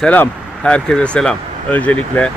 Selam, herkese selam. Öncelikle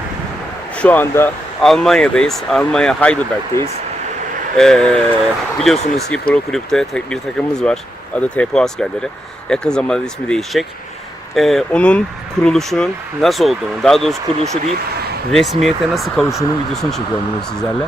şu anda Almanya'dayız. Almanya Heidelberg'teyiz. Ee, biliyorsunuz ki Pro Kulüp'te te- bir takımımız var. Adı TPO Askerleri. Yakın zamanda ismi değişecek. Ee, onun kuruluşunun nasıl olduğunu, daha doğrusu kuruluşu değil, resmiyete nasıl kavuştuğunun videosunu çekiyorum bugün sizlerle.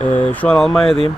Ee, şu an Almanya'dayım.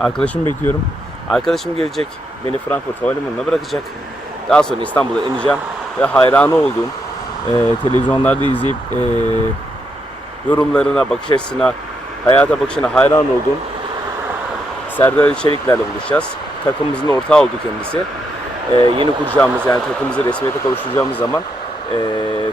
Arkadaşımı bekliyorum. Arkadaşım gelecek. Beni Frankfurt Havalimanı'na bırakacak. Daha sonra İstanbul'a ineceğim. Ve hayranı olduğum, e, televizyonlarda izleyip e, yorumlarına, bakış açısına, hayata bakışına hayran olduğum Serdar Ali buluşacağız. Takımımızın ortağı oldu kendisi. E, yeni kuracağımız yani takımımızı resmiyete kavuşturacağımız zaman e,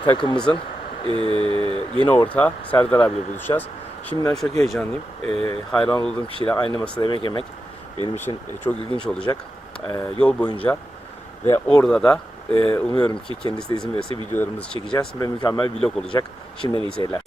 takımımızın e, yeni ortağı Serdar abiyle buluşacağız. Şimdiden çok heyecanlıyım. E, hayran olduğum kişiyle aynı masada yemek yemek benim için e, çok ilginç olacak. E, yol boyunca ve orada da e, umuyorum ki kendisi de izin verirse videolarımızı çekeceğiz ve mükemmel bir vlog olacak. Şimdiden iyi seyirler.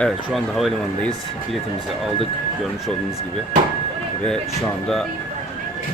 Evet şu anda havalimanındayız. Biletimizi aldık görmüş olduğunuz gibi. Ve şu anda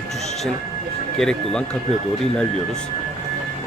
uçuş için gerekli olan kapıya doğru ilerliyoruz.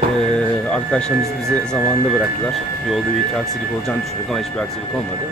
Ee, arkadaşlarımız bizi zamanında bıraktılar. Yolda bir iki aksilik olacağını düşündük ama hiçbir aksilik olmadı.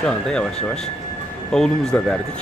Şu anda yavaş yavaş bavulumuzu da verdik.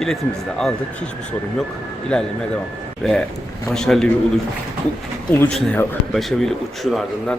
Biletimizi de aldık. Hiçbir sorun yok. İlerlemeye devam. Ve başarılı bir uluç, u- uluç ne ya? Başarılı bir uçuşun ardından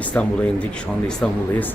İstanbul'a indik. Şu anda İstanbul'dayız.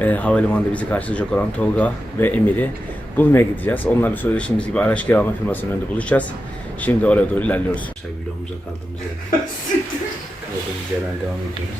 Ee, havalimanında bizi karşılayacak olan Tolga ve Emir'i bulmaya gideceğiz. Onlarla sözleştiğimiz gibi araç kiralama firmasının önünde buluşacağız. Şimdi oraya doğru ilerliyoruz. Vlogumuza kaldığımız yerden kaldığımız yerden devam ediyoruz.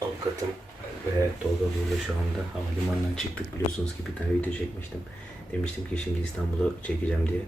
Avukatım ve Tolga burada şu anda havalimanından çıktık. Biliyorsunuz ki bir tane video çekmiştim. Demiştim ki şimdi İstanbul'u çekeceğim diye.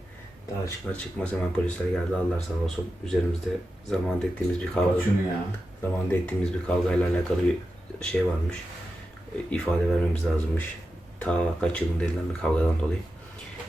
Daha çıkar çıkmaz hemen polisler geldi Allah sağ olsun. Üzerimizde zamanında ettiğimiz bir kavga, Şunu ya. zamanında ettiğimiz bir kavgayla alakalı bir şey varmış. E, ifade vermemiz lazımmış. Ta kaç yılında edilen bir kavgadan dolayı.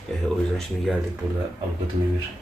E, o yüzden şimdi geldik burada avukatım Emir.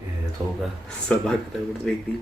E, Tolga sabaha kadar burada bekleyip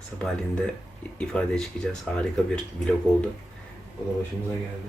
sabahleyin de ifadeye çıkacağız. Harika bir vlog oldu. O da başımıza geldi.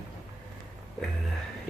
E,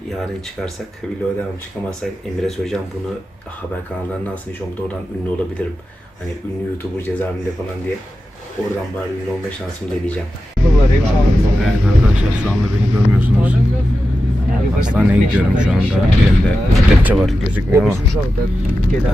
yarın çıkarsak vloga devam çıkamazsak Emir'e söyleyeceğim bunu haber kanallarına alsın hiç olmadı oradan ünlü olabilirim. Hani ünlü YouTuber cezaevinde falan diye. Oradan bari ünlü olma şansımı deneyeceğim. Evet arkadaşlar şu anda beni görmüyorsunuz. Hastaneye gidiyorum şu anda. Elimde kelepçe var gözükmüyor ama. Ee,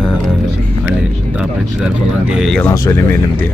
hani daha pençeler falan diye yalan söylemeyelim diye.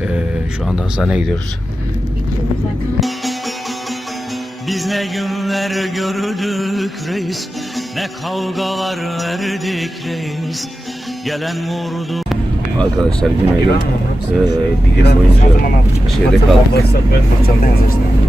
Ee, şu anda hastaneye gidiyoruz. Biz ne günler gördük reis Ne kavgalar verdik reis Gelen vurdu Arkadaşlar günaydın. Ee, bir gün boyunca şeyde kaldık.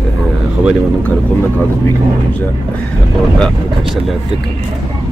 Ee, havalimanının karakolunda kaldık bir gün boyunca. Orada arkadaşlarla yattık.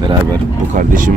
Beraber bu kardeşim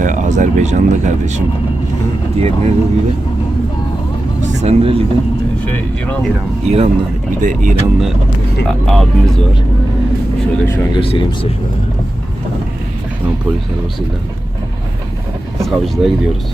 e, Azerbaycanlı kardeşim. Diğer ne dedi? Sen nereliydin? Şey İran. İran. İranlı. Bir de İranlı abimiz var. Şöyle şu an göstereyim size. Şu an polis arabasıyla savcılığa gidiyoruz.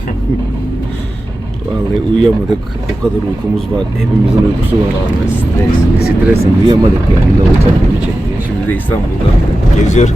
Vallahi uyuyamadık. O kadar uykumuz var. Hepimizin uykusu var abi. Stres. Stresin uyuyamadık yani. Davul gibi çekti. Şimdi de İstanbul'da geziyor.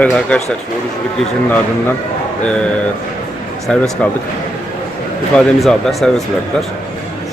Evet arkadaşlar, yorucu bir gecenin ardından eee serbest kaldık. İfademizi aldılar, serbest bıraktılar.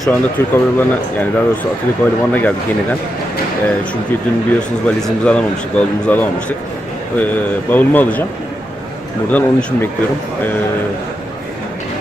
Şu anda Türk Hava Yolları'na, yani daha doğrusu Atatürk Havalimanı'na geldik yeniden. Eee, çünkü dün biliyorsunuz valizimizi alamamıştık, bavulumuzu alamamıştık. Eee bavulumu alacağım. Buradan onun için bekliyorum. Eee,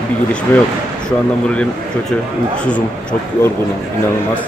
bir gelişme yok. Şu anda moralim kötü, uykusuzum, çok yorgunum, inanılmaz.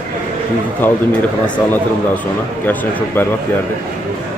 Şimdi kaldığım yeri falan size anlatırım daha sonra. Gerçekten çok berbat bir yerde.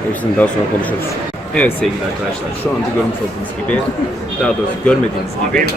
Hepsini daha sonra konuşuruz. Evet sevgili arkadaşlar, şu anda görmüş olduğunuz gibi, daha doğrusu görmediğiniz gibi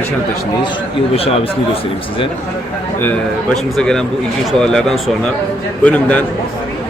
Nişantaşı'ndayız. Yılbaşı abisini göstereyim size. Ee, başımıza gelen bu ilginç olaylardan sonra önümden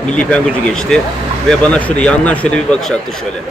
milli piyangocu geçti ve bana şöyle yandan şöyle bir bakış attı şöyle.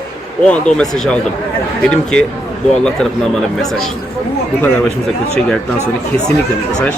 O anda o mesajı aldım. Dedim ki bu Allah tarafından bana bir mesaj. Bu kadar başımıza kötü şey geldikten sonra kesinlikle bir mesaj.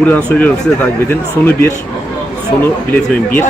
Buradan söylüyorum size takip edin. Sonu bir, sonu biletimin bir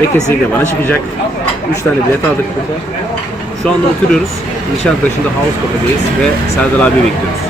ve kesinlikle bana çıkacak. 3 tane bilet aldık burada. Şu anda oturuyoruz. Nişantaşı'nda House Cafe'deyiz ve Serdar abi bekliyoruz.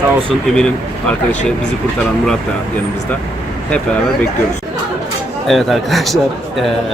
Sağ olsun Emir'in arkadaşı bizi kurtaran Murat da yanımızda. Hep beraber bekliyoruz. Evet arkadaşlar, eee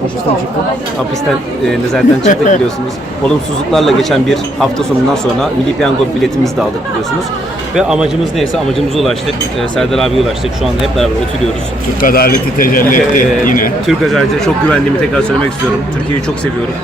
hapisten çıktık. Hapisten eee, nezaretten çıktık biliyorsunuz. Olumsuzluklarla geçen bir hafta sonundan sonra Milli Piyango biletimizi de aldık biliyorsunuz. Ve amacımız neyse amacımıza ulaştık. Eee, Serdar abiye ulaştık. Şu anda hep beraber oturuyoruz. Türk adaleti tecelli etti Eee, yine. Türk adaleti çok güvendiğimi tekrar söylemek istiyorum. Türkiye'yi çok seviyorum.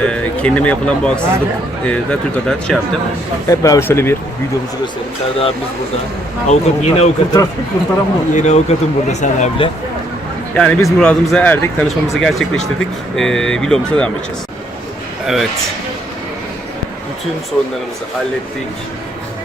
Eee, kendime yapılan bu haksızlık eee, da Türk adaleti şey yaptı. Hep beraber şöyle bir videomuzu gösterelim. Serdar abimiz burada. Avukat, yeni avukatım. yeni avukatım burada Serdar abiyle. Yani biz muradımıza erdik, tanışmamızı gerçekleştirdik. Ee, vlogumuza devam edeceğiz. Evet. Bütün sorunlarımızı hallettik.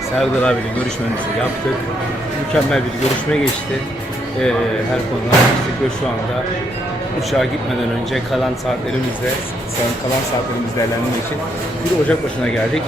Serdar abiyle görüşmemizi yaptık. Mükemmel bir görüşme geçti. Ee, her konuda anlaştık ve şu anda uçağa gitmeden önce kalan saatlerimizde, son kalan saatlerimiz değerlendirmek için bir Ocak başına geldik.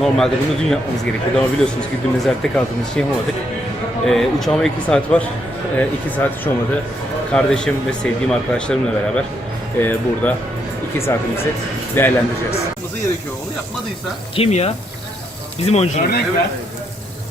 Normalde bunu dün yapmamız gerekiyordu ama biliyorsunuz ki dün nezarette kaldığımız için yapamadık. Ee, uçağıma 2 saat var. 2 saat hiç olmadı. Kardeşim ve sevdiğim arkadaşlarımla beraber e, burada 2 saatimizi değerlendireceğiz. gerekiyor. Onu yapmadıysa Kim ya? Bizim oyuncular. örnek ver.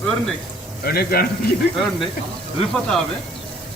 Örnek. Örnek ver. Örnek. Rıfat abi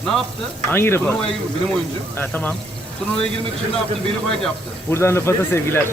ne yaptı? Hangi Rıfat? Turnuvaya girdi. Benim oyuncu. Ha tamam. Turnuvaya girmek için ne yaptı? Verified yaptı. Buradan Rıfat'a sevgiler.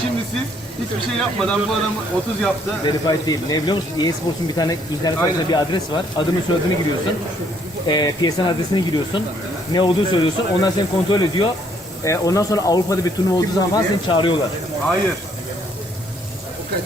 Şimdi siz hiçbir şey yapmadan bu adamı 30 yaptı. Verified değil. Ne biliyor musun? EA Sports'un bir tane internet sitesinde bir adres var. Adını soyadını giriyorsun. E, PSN adresini giriyorsun. Ne olduğunu söylüyorsun. Ondan seni kontrol ediyor. E, ondan sonra Avrupa'da bir turnuva olduğu zaman seni çağırıyorlar. Hayır.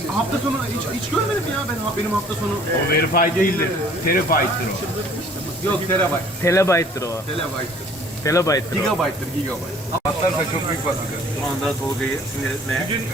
Hafta sonu hiç, hiç görmedim ya ben benim hafta sonu. O verify değildir. Terrified'dir o. Yok terabayt. Terabayttır o. Terabayttır. Terabayttır o. Gigabayttır gigabayt. Atlarsa çok büyük basacak. Şu anda Tolga'yı sinir etmeye. Bugün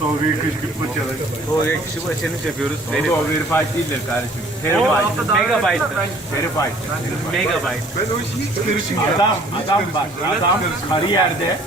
Tolga'yı kışkırtma challenge. Tolga'ya kışıma challenge yapıyoruz. Tolga o verified değildir kardeşim. Terabayt. Megabayttır. Verified. Megabayt. Ben o işi hiç karışmıyor. Adam, adam bak, adam kariyerde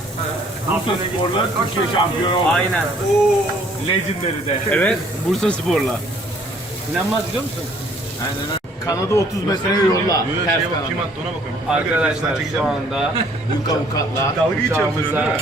Bursa Spor'la Türkiye şampiyonu oldu. Aynen. Legendary de. Evet. Bursa Spor'la. İnanmaz biliyor musun? Kanada 30 metre yolla. Ters kanada. Kim attı ona bakalım. Arkadaşlar şu anda Büyük avukatla. Dalga geçiyorum uçağımıza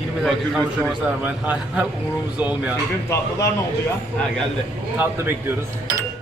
20 dakika konuşmamasına rağmen hala umurumuzda olmayan. Bugün tatlılar ne oldu ya? Ha geldi. Tatlı bekliyoruz.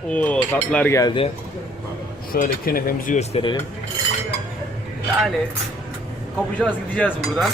Oo tatlılar geldi. Şöyle künefemizi gösterelim. Yani kopacağız gideceğiz buradan.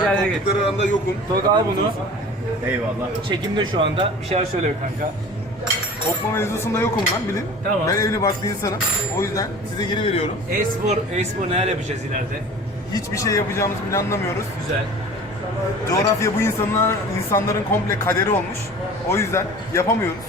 Ben Yani koltukları arasında yokum. Tolga al bunu. Eyvallah. Çekimde şu anda. Bir şeyler söyle be kanka. Okuma mevzusunda yokum ben bilin. Tamam. Ben evli barklı insanım. O yüzden size geri veriyorum. E-spor, e-spor neler yapacağız ileride? Hiçbir şey yapacağımızı bile anlamıyoruz. Güzel. Coğrafya bu insanlar, insanların komple kaderi olmuş. O yüzden yapamıyoruz.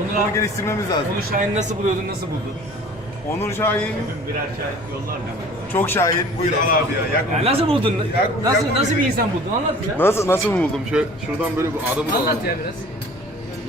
Onur, Bunu geliştirmemiz lazım. Onur Şahin'i nasıl buluyordun, nasıl buldun? Onur Şahin, Birer çay yollar mı? çok Şahin. Buyur al abi ya. Yak. Ya nasıl buldun? Ya- Nasıl ya- nasıl bir insan buldun? Anlat ya. Nasıl nasıl buldum? Şöyle şuradan böyle bir adamı da Anlat ya biraz.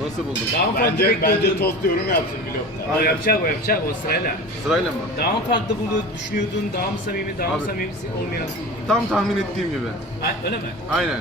Nasıl buldum? Daha mı farklı Bence, bekliyordun? bence tost yorum yapsın vlogda. O yapacak o yapacak o sırayla. Sırayla mı? Daha mı farklı bulduğunu düşünüyordun? Daha mı samimi, daha mı Abi. samimi olmayan? Tam tahmin ettiğim gibi. Ha, öyle mi? Aynen.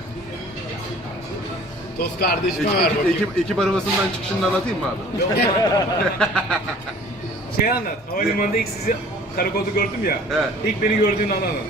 Tost kardeşime ver ekip, bakayım. ekip, ekip arabasından çıkışını anlatayım mı abi? Şey anlat. Havalimanında ilk sizi karakolda gördüm ya. Evet. İlk beni gördüğün an anlat.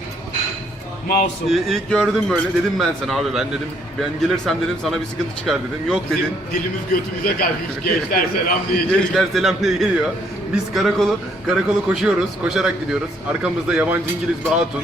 Masum. İ- İlk gördüm böyle. Dedim ben sana abi ben dedim. Ben gelirsem dedim sana bir sıkıntı çıkar dedim. Yok dedin. Dilimiz götümüze kaçmış. Gençler selam diyeceğiz. Gençler selam diye geliyor. Biz karakolu karakolu koşuyoruz. Koşarak gidiyoruz. Arkamızda yabancı İngiliz bir hatun.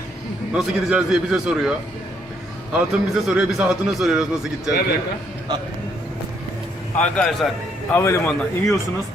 Nasıl gideceğiz diye bize soruyor. Hatun bize soruyor. Biz hatuna soruyoruz nasıl gideceğiz diye. Arkadaşlar havalimanına iniyorsunuz.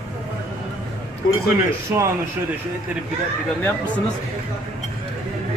Bugünün şu anın şöyle şu etleri bir planını yapmışsınız.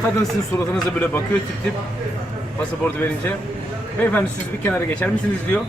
Kadın sizin suratınıza böyle bakıyor tip tip pasaportu verince. Beyefendi siz bir kenara geçer misiniz diyor.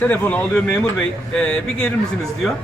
Telefonu alıyor memur bey "Ee, bir gelir misiniz diyor.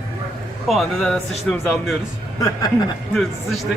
O anda zaten sıçtığımızı anlıyoruz. Sıçtık.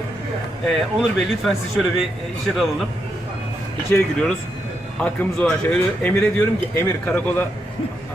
Ee, Onur Bey lütfen sizi şöyle bir e, içeri alalım. İçeri giriyoruz. Hakkımız olan şey. Emir'e diyorum ki Emir karakola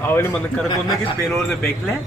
havalimanının karakoluna git beni orada bekle.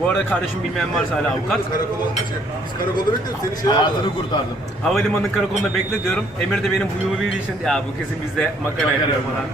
Bu arada kardeşim bilmeyen varsa hala avukat. Karakola, biz karakolda bekliyoruz. Seni şey Hayatını kurtardım. Havalimanının karakolunda bekle diyorum. Emir de benim huyumu bildiği için ya bu kesin bizde makara yapıyor falan.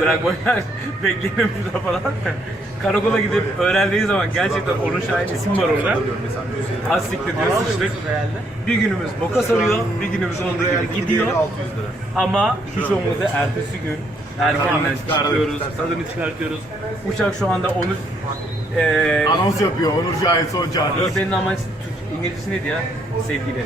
Bırak boyver bekleyelim şurada falan. karakola gidip öğrendiği zaman gerçekten Onur Şahin isim var orada. Hastikle diyor sıçtık. Bir günümüz boka sarıyor, bir günümüz olduğu gibi gidiyor. Ama hiç olmadı ertesi gün erkenden çıkartıyoruz, tadını çıkartıyoruz. Uçak şu anda onu eee Anons yapıyor Onur Şahin son çağrı. senin amaç Türk- İngilizcesi neydi ya? Sevgili.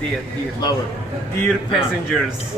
Dear, dear. Lover. Dear passengers.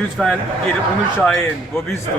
Lütfen gelin Onur Şahin, Bobisto.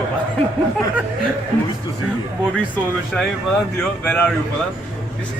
Uluslu söylüyor. Bobisto Onur Şahin falan diyor. Where are you falan. Biz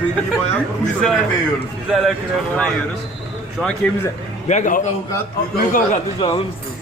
güzel, Nefe yiyoruz. güzel alaklar falan yiyoruz. Şu an kendimize. Bir dakika, Avukat, büyük avukat lütfen alır mısınız?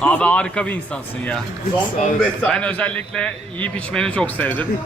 Abi harika bir insansın ya. Son 15 saat. Ben özellikle yiyip içmeni çok sevdim.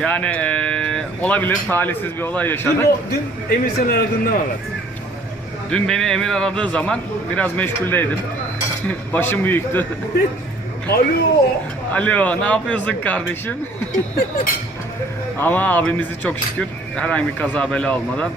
Yani eee, olabilir talihsiz bir olay Dün, yaşadık. o, dün Emir seni aradığında mı anlat? Dün beni Emir aradığı zaman biraz meşguldeydim. Başım büyüktü. Alo. Alo ne yapıyorsun kardeşim? Ama abimizi çok şükür herhangi bir kaza bela olmadan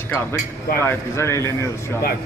çıkardık. Gayet güzel eğleniyoruz şu an. Bak.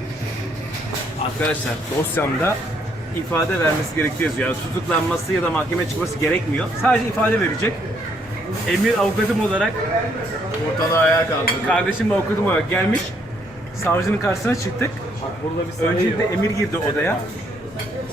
Arkadaşlar dosyamda ifade vermesi gerektiği yazıyor. Yani tutuklanması ya da mahkemeye çıkması gerekmiyor. Sadece ifade verecek. Emir avukatım olarak, Ortalığı ayağa kaldırdı. kardeşim avukatım olarak gelmiş. Savcının karşısına çıktık. Öncelikle Emir girdi odaya.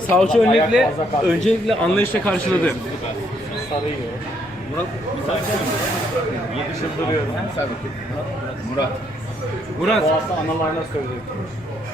Savcı öncelikle, öncelikle anlayışla karşıladı. Murat. Murat.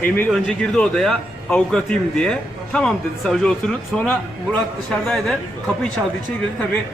Emir önce girdi odaya avukatıyım diye. Tamam dedi savcı oturun. Sonra Murat dışarıdaydı. Kapıyı çaldı içeri girdi. Tabii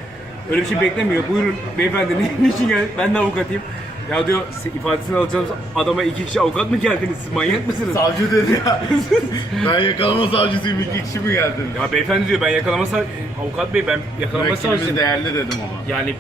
öyle bir şey beklemiyor. Buyurun beyefendi ne- niçin geldin? Ben de avukatıyım. Ya diyor "siz ifadesini alacağınız adama iki kişi avukat mı geldiniz? Siz manyak mısınız? Savcı dedi ya. ben yakalama savcısıyım iki kişi mi geldin? Ya beyefendi diyor ben yakalama sav- avukat bey ben yakalama Müvekkilimiz savcısıyım. değerli dedim ama. Yani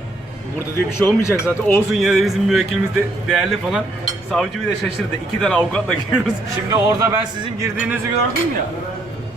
burada diyor bir şey olmayacak zaten. Olsun yine de bizim müvekkilimiz de değerli falan. Savcı bir de şaşırdı. İki tane avukatla giriyoruz. Şimdi orada ben sizin girdiğinizi gördüm ya.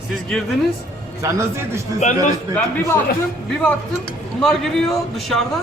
Siz girdiniz. Sen nasıl yetiştin Ben, sigaretine ben bir baktım, bir baktım. Bunlar giriyor dışarıda.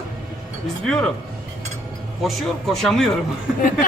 İzliyorum. Koşuyorum, koşamıyorum.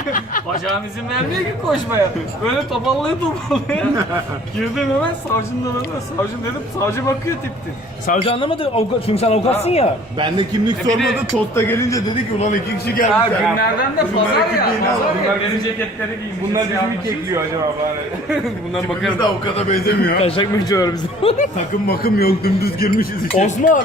Bacağım izin vermiyor ki koşmaya. Böyle topallaya topallaya. Girdim hemen savcının önüne. Savcım dedim, savcı bakıyor tip tip. Savcı anlamadı avukat çünkü sen avukatsın ya. Ben de kimlik E bir de- sormadı. Tosta gelince dedi ki ulan iki kişi gelmiş. Ha ya. günlerden de pazar ya. Pazar ya. Deri ceketleri giymiş. Bunlar bizi mi kekliyor acaba bari? Bundan Biz bakarım. de avukata benzemiyor. Taşak mı içiyorlar bizi? Takım makım yok dümdüz girmişiz içeri. Osman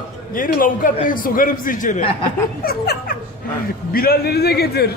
gelin avukat dedik sokarım sizi içeri. Bilalleri de getir.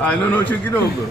Aynen o şekilde oldu.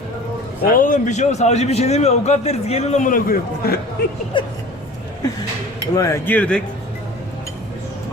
Oğlum bir şey yok savcı bir şey demiyor avukat deriz gelin amına koyayım. Ulan ya girdik.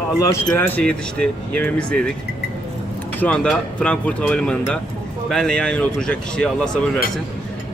Allah'a şükür her şey yetişti. Yemeğimizi de yedik. Şu anda Frankfurt Havalimanı'nda benle yan yana oturacak kişiye Allah sabır versin.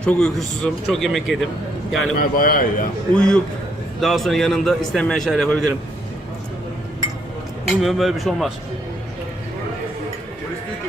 Çok uykusuzum, çok yemek yedim. Yani Ha, bayağı iyi ya. uyuyup daha sonra yanında istenmeyen şeyler yapabilirim. Umuyorum böyle bir şey olmaz.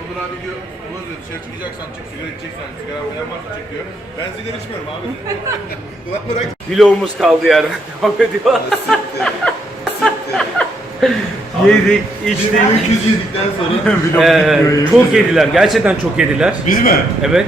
Onur abi diyor, Onur diyor dışarı çıkacaksan çık, sigara içeceksen, sigara uyan varsa çek diyor. Ben sigara içmiyorum abi. Ulan bırak. Vlogumuz kaldı yerden devam ediyor. Yedik, içtik. Öküz yedikten sonra. Ee, çok yediler, gerçekten çok yediler. Biz mi? Evet.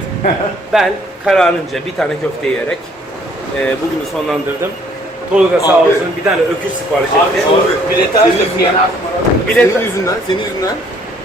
ben kararınca bir tane köfte yiyerek e, bugünü sonlandırdım. Tolga sağ Abi. olsun bir tane öküz sipariş etti. Bileti senin yüzünden, Bilet- senin yüzünden, senin yüzünden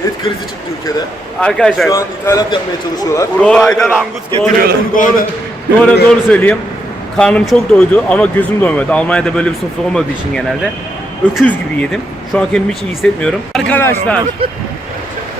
et krizi çıktı ülkede. Arkadaşlar Şu an ithalat yapmaya çalışıyorlar. Uruguay'dan angus getiriyorlar. Doğru. doğru doğru söyleyeyim. Karnım çok doydu ama gözüm doymadı. Almanya'da böyle bir sofra olmadığı için genelde. Öküz gibi yedim. Şu an kendimi hiç iyi hissetmiyorum. Arkadaşlar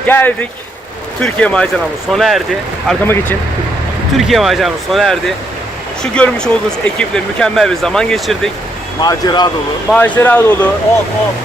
geldik. Türkiye maceramız sona erdi. Arkama geçin. Türkiye maceramız sona erdi. Şu görmüş olduğunuz ekiple mükemmel bir zaman geçirdik. Macera dolu. Macera dolu.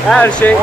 Her şey.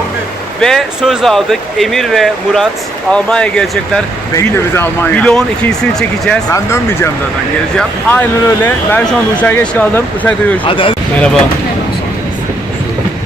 Ve söz aldık. Emir ve Murat Almanya'ya gelecekler. Bekle bizi Almanya. Vlogun ikincisini çekeceğiz. Ben dönmeyeceğim zaten geleceğim. Aynen öyle. Ben şu anda uçağa geç kaldım. Uçakta görüşürüz. Hadi hadi. Merhaba.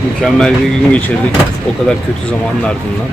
Mükemmel bir gün geçirdik. O kadar kötü zamanın ardından.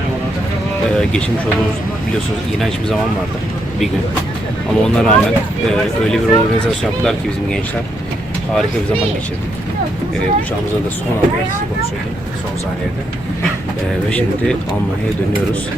Ee, geçirmiş olduğumuz biliyorsunuz iğrenç bir zaman vardı. Bir gün. Ama ona rağmen e, öyle bir organizasyon yaptılar ki bizim gençler. Harika bir zaman geçirdik. Ee, uçağımıza da son eksi konuşuyorduk. Son saniyede. Ee, ve şimdi Almanya'ya dönüyoruz.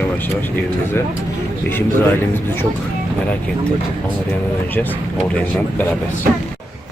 Yavaş yavaş evimize. Eşimiz ailemiz bizi çok merak etti. Onları yanına döneceğiz. Orada yeniden beraberiz.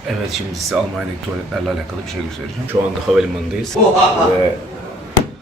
Evet şimdi size Almanya'daki tuvaletlerle alakalı bir şey göstereceğim. Şu anda havalimanındayız ve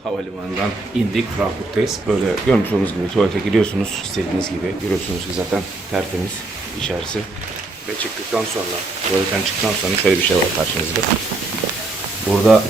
havalimanından indik. Frankfurt'tayız. Böyle görmüş olduğunuz gibi tuvalete giriyorsunuz. istediğiniz gibi. Görüyorsunuz ki zaten tertemiz içerisi. Ve çıktıktan sonra, tuvaletten çıktıktan sonra şöyle bir şey var karşınızda. Burada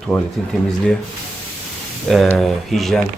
tuvaletin temizliği, eee hijyen,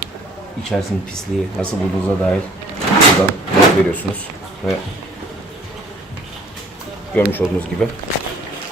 içerisinin pisliği, nasıl bulduğunuza dair buradan not veriyorsunuz. Ve görmüş olduğunuz gibi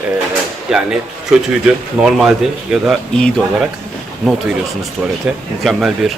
eee, yani kötüydü, normaldi ya da iyiydi olarak not veriyorsunuz tuvalete. Mükemmel bir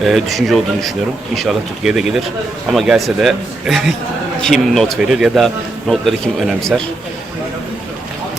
eee, düşünce olduğunu düşünüyorum. İnşallah Türkiye'de gelir. Ama gelse de kim not verir ya da notları kim önemser?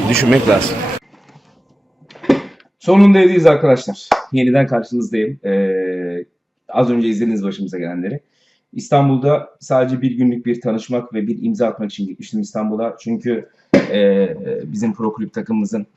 Düşünmek lazım. Sonunda evdeyiz arkadaşlar. Yeniden karşınızdayım. Ee, az önce izlediniz başımıza gelenleri. İstanbul'da sadece bir günlük bir tanışmak ve bir imza atmak için gitmiştim İstanbul'a. Çünkü e, bizim pro kulüp takımımızın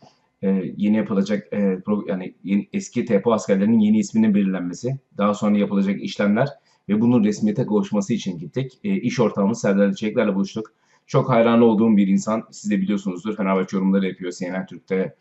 e, yeni yapılacak e, pro- yani yeni- eski TP askerlerinin yeni isminin belirlenmesi, daha sonra yapılacak işlemler ve bunun resmiyete kavuşması için gittik. E, iş ortağımız Serdar Çelikler'le buluştuk. Çok hayran olduğum bir insan. Siz de biliyorsunuzdur. Fenerbahçe yorumları yapıyor. CNN Türk'te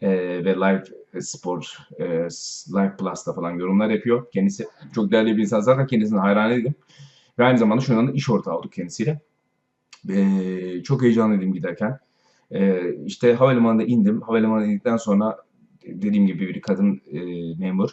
e, ve Live Spor, e, Live Plus'ta falan yorumlar yapıyor. Kendisi çok değerli bir insan. Zaten kendisine hayranıydım. Ve aynı zamanda şu anda iş ortağı olduk kendisiyle. E, çok heyecanlıydım giderken. E, işte havalimanında indim. Havalimanına indikten sonra dediğim gibi bir kadın e, memur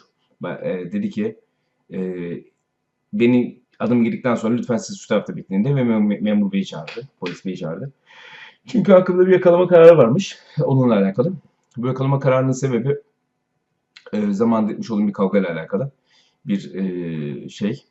e, dedi ki e, beni adım girdikten sonra lütfen siz şu tarafta bekleyin de ve mem- memur beyi çağırdı. Polis beyi çağırdı. Çünkü hakkında bir yakalama kararı varmış. Onunla alakalı. Bu yakalama kararının sebebi e, zamanında etmiş olduğum bir kavgayla alakalı. Bir e, şey.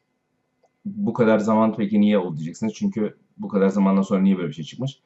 Bu kadar zaman peki niye oldu diyeceksiniz. Çünkü bu kadar zamandan sonra niye böyle bir şey çıkmış?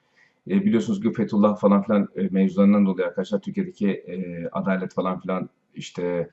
E, biliyorsunuz ki Fethullah falan filan e, mevzularından dolayı arkadaşlar Türkiye'deki e, adalet falan filan işte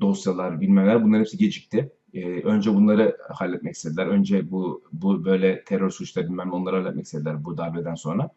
dosyalar bilmemler bunların hepsi gecikti. E, önce bunları halletmek istediler. Önce bu bu böyle terör suçları bilmem onları halletmek istediler bu darbeden sonra.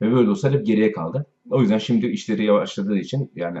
Ve böyle dosyalar hep geriye kaldı. O yüzden şimdi işleri yavaşladığı için yani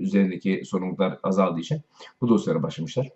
üzerindeki sorumluluklar azaldığı için bu dosyalara başlamışlar.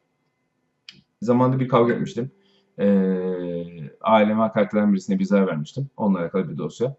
Zamanında bir kavga etmiştim. Ee, aileme hakaret eden birisine bir zarar vermiştim. Onunla alakalı bir dosya.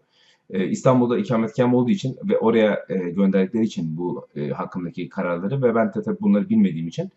Ee, İstanbul'da ikametgahım olduğu için ve oraya e, gönderdikleri için bu e, hakkındaki kararları ve ben de tabii bunları bilmediğim için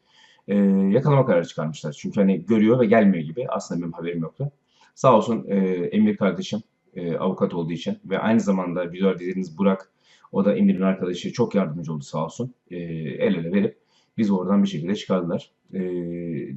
e, yakalama kararı çıkarmışlar. Çünkü hani görüyor ve gelmiyor gibi. Aslında benim haberim yoktu. Sağ olsun e, Emir kardeşim e, avukat olduğu için ve aynı zamanda videolarda izlediğiniz Burak o da Emir'in arkadaşı çok yardımcı oldu sağ olsun. E, el ele verip biz oradan bir şekilde çıkardılar. E,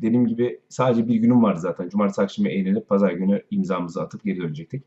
dediğim gibi sadece bir günüm vardı zaten. Cumartesi akşamı eğlenip pazar günü imzamızı atıp geri dönecektik.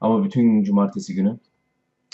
Ama bütün cumartesi günü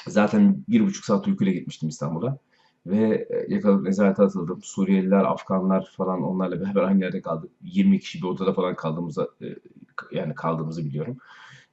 zaten bir buçuk saat uykuyla gitmiştim İstanbul'a. Ve e, yakalanıp nezarete atıldım. Suriyeliler, Afganlar falan onlarla beraber aynı yerde kaldık. 20 kişi bir odada falan kaldığımızı e, yani kaldığımızı biliyorum.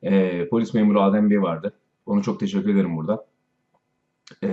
E, polis memuru Adem Bey vardı. Ona çok teşekkür ederim burada. E,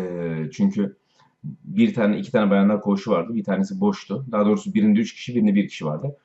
çünkü bir tane iki tane bayanlar koğuşu vardı. Bir tanesi boştu. Daha doğrusu birinde üç kişi, birinde bir kişi vardı.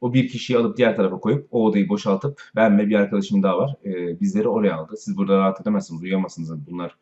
O bir kişiyi alıp diğer tarafa koyup o odayı boşaltıp ben ve bir arkadaşım daha var. E, bizleri oraya aldı. Siz burada rahat edemezsiniz, uyuyamazsınız. Bunlar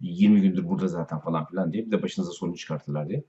20 gündür burada zaten falan filan diye. Bir de başınıza sorun çıkartırlar diye.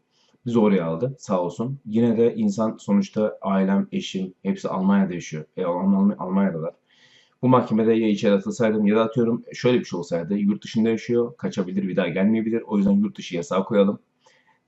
Bizi oraya aldı sağ olsun. Yine de insan sonuçta ailem, eşim hepsi Almanya'da yaşıyor. E, Alm- Almanya'dalar. Bu mahkemede ya içeri atılsaydım ya da atıyorum şöyle bir şey olsaydı yurt dışında yaşıyor, kaçabilir bir daha gelmeyebilir. O yüzden yurt dışı yasağı koyalım.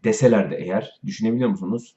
Deseler de eğer düşünebiliyor musunuz?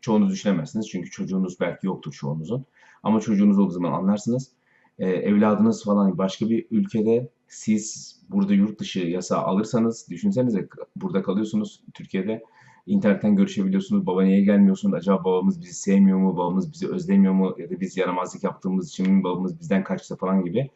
Çoğunuz düşünemezsiniz çünkü çocuğunuz belki yoktur çoğunuzun. Ama çocuğunuz olduğu zaman anlarsınız. Ee, evladınız falan başka bir ülkede siz burada yurt dışı yasağı alırsanız düşünsenize burada kalıyorsunuz Türkiye'de internetten görüşebiliyorsunuz. Baba niye gelmiyorsun? Acaba babamız bizi sevmiyor mu? Babamız bizi özlemiyor mu? Ya da biz yaramazlık yaptığımız için mi babamız bizden kaçtı falan gibi.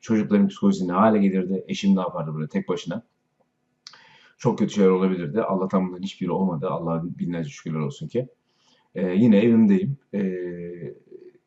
Çocukların psikolojisi ne hale gelirdi? Eşim ne yapardı böyle tek başına? Çok kötü şeyler olabilirdi. Allah'tan bunların hiçbiri olmadı. Allah'a binlerce şükürler olsun ki. Ee, yine evimdeyim. Ee,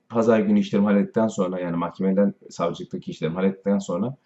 pazar günü işlerimi hallettikten sonra yani mahkemeden savcılıktaki işlerimi hallettikten sonra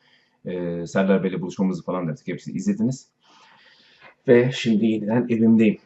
e, Serdar Bey'le buluşmamızı falan da hepsini izlediniz. Ve şimdi yeniden evimdeyim.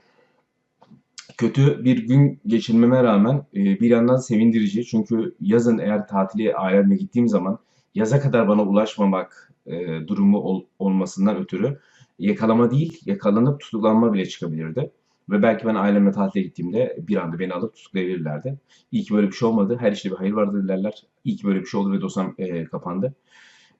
Kötü bir gün geçirmeme rağmen e, bir yandan sevindirici. Çünkü yazın eğer tatile ailemle gittiğim zaman yaza kadar bana ulaşmamak e, durumu ol- olmasından ötürü yakalama değil, yakalanıp tutuklanma bile çıkabilirdi. Ve belki ben ailemle tatile gittiğimde bir anda beni alıp tutuklayabilirlerdi. İyi ki böyle bir şey olmadı. Her işte bir hayır vardır derler. İyi ki böyle bir şey oldu ve dosyam e, kapandı.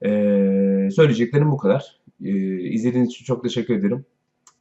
E, söyleyeceklerim bu kadar. E, izlediğiniz için çok teşekkür ederim.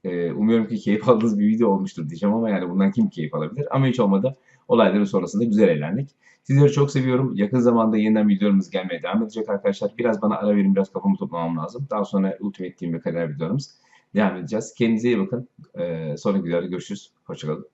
Ee, umuyorum ki keyif aldığınız bir video olmuştur diyeceğim ama yani bundan kim keyif alabilir? Ama hiç olmadı olayların sonrasında güzel eğlendik. Sizleri çok seviyorum. Yakın zamanda yeniden videolarımız gelmeye devam edecek arkadaşlar. Biraz bana ara verin, biraz kafamı toplamam lazım. Daha sonra Ultimate Team ve kariyer videolarımız devam edeceğiz. Kendinize iyi bakın. Ee, sonraki videoda görüşürüz. Hoşçakalın.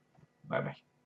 Bay bay.